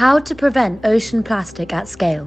How to prevent ocean plastic at scale.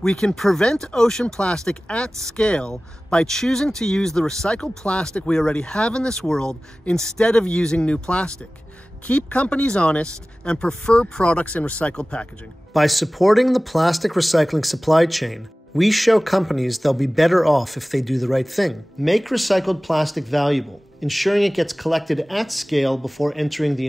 We can prevent ocean plastic at scale by choosing to use the recycled plastic we already have in this world instead of using new plastic. Keep companies honest and prefer products in recycled packaging. By supporting the plastic recycling supply chain, we show companies they'll be better off if they do the right thing. Make recycled plastic valuable, ensuring it gets collected at scale before entering the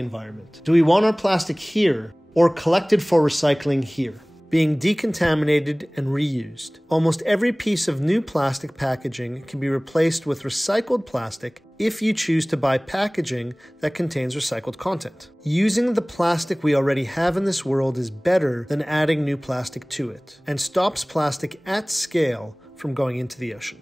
environment. Do we want our plastic here or collected for recycling here? being decontaminated and reused. Almost every piece of new plastic packaging can be replaced with recycled plastic if you choose to buy packaging that contains recycled content. Using the plastic we already have in this world is better than adding new plastic to it and stops plastic at scale from going into the ocean.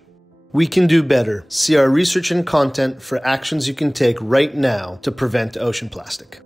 We can do better. See our research and content for actions you can take right now to prevent ocean plastic.